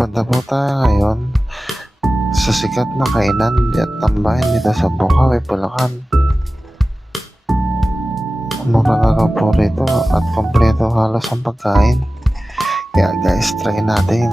Pupunta po tayo ngayon sa sikat na kainan at tambahin dito sa Bukawi, Bulacan. Mura raw po rito at kompleto halos ang pagkain. Kaya guys, try natin.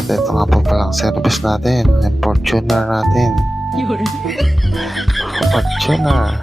At ito nga po palang service natin, yung Fortuner natin. Fortuner.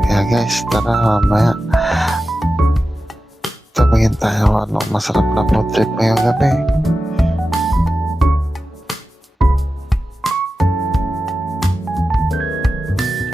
Kaya guys, tara mamaya. Tumingin tayo anong masarap na food trip ngayong gabi.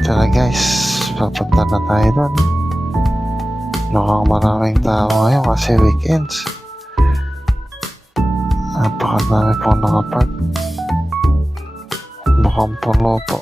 Tara guys, papunta na tayo doon. Mukhang maraming tao ngayon kasi weekends. Napakadami po nakapark. Mukhang puno po.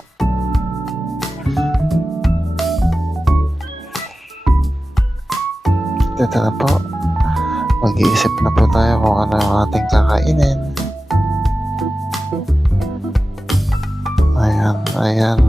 Dito na po. Mag-iisip na po tayo kung ano yung ating kakainin. Ayan, ayan.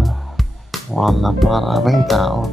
Mukhang naparaming tao.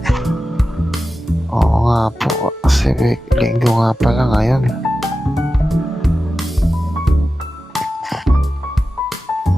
Oo nga po. Kasi linggo nga pala ngayon.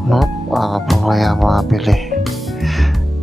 Nope, ano po kaya mabili?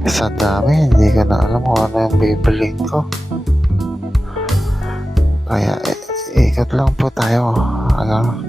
Sa dami, hindi ko na alam kung ano yung bibiling ko. Kaya i- ikot lang po tayo. Ano?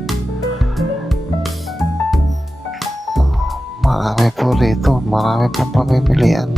Marami po rito. Marami pong pamimilian.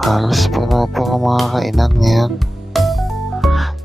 Halos puno po ang mga kainan ngayon.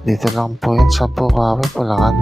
Dito lang po yun sa Bukawi, Bulacan.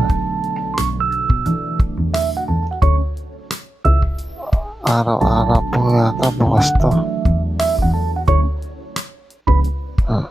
Araw-araw po yata bukas to. Ah.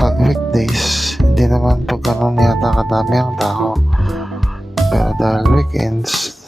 Pag weekdays, hindi naman po ganun yata kadami ang tao. Pero dahil weekends,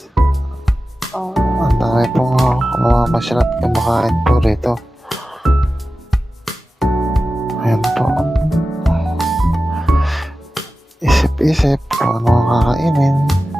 ang dami pong namamasyal at kumakain po rito. Ayan po. Isip-isip kung ano ang kakainin.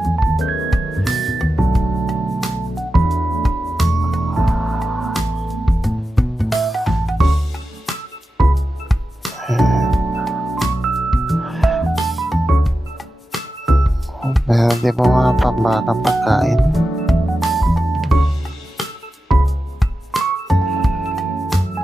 Meron din po mga pambatang pagkain.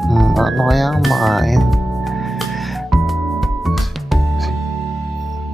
Hmm, ano kaya ang makain?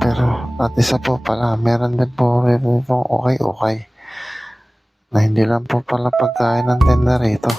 Pero at isa po pala, meron din po rin itong okay-okay na hindi lang po pala pagkain ng tenda rito.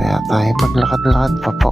Kaya tayo maglakad-lakad pa po.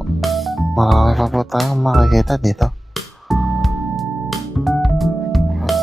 Marami pa po tayong makikita dito.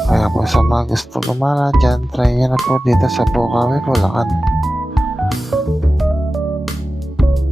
Kaya po sa mga gusto gumala dyan, try nyo na po dito sa Bukawi, Bulacan.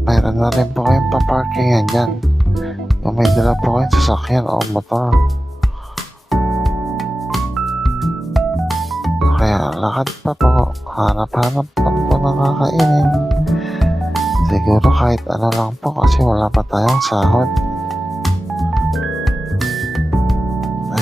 Mayroon na rin po kayong paparkingan dyan. Kung may dala po kayong sasakyan o motor. Kaya lakad pa po, hanap-hanap pa po ng kakainin. Siguro kahit ano lang po kasi wala pa tayong sahod.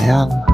Ayan.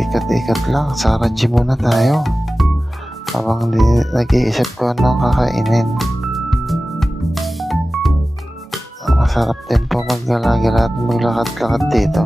Ikat-ikat lang. Gym muna tayo. Habang di, nag-iisip ko ano kakainin. Masarap din po maggala-gala at maglakad-lakad dito.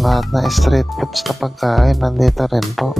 Lahat na street foods na pagkain nandito rin po.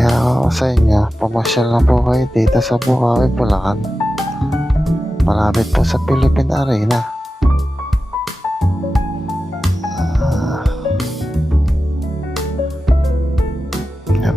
Kaya ako sa inyo, pumasyal na po kayo dito sa Bukawi, Bulacan. Malapit po sa Philippine Arena. Ah.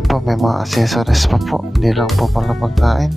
Po, may mga accessories pa po. Hindi lang po pala pagkain.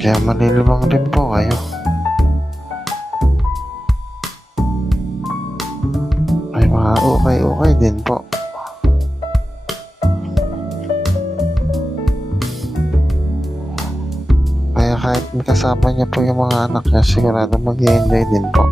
Kaya malilibang din po kayo. May mga ukay-ukay din po. Kasama niya po yung mga anak niya, sigurado mag enjoy din po.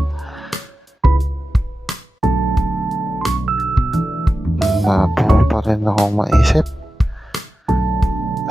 Na po pa rin akong maisip.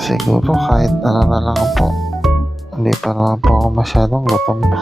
Siguro kahit ano na lang po. Hindi pa naman po ako masyadong gutom.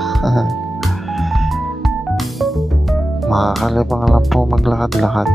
Makakalibang lang po maglakad-lakad.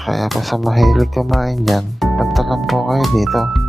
Kaya po sa mahilig kumain dyan, punta lang po kayo dito.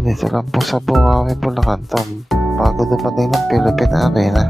Dito lang po sa Bukawi, Bulacan to. Bago dumating ng Philippine Arena.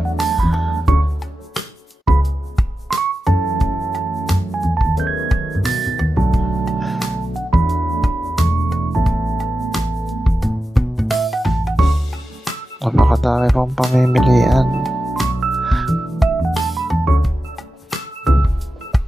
Napakadami pong pamimilian.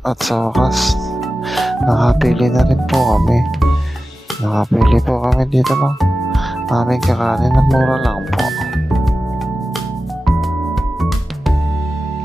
At sa wakas, nakapili na rin po kami. Nakapili po kami dito ng aming kakanin na mura lang po.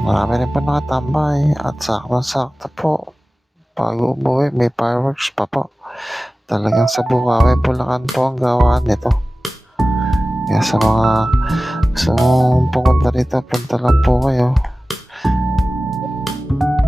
Marami rin po nakatambay at sakto-sakto po. Bago umuwi, may fireworks pa po. Talagang sa Bukawi, Bulacan po ang gawaan nito. Kaya sa mga gusto mong pumunta rito, punta lang po kayo.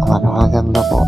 Napakaganda po.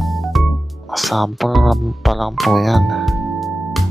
Sample pa lang po yan.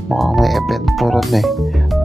Mukhang may event po ron eh.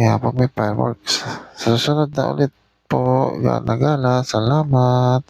Kaya pag may fireworks, susunod na ulit po. Gana gala. Salamat.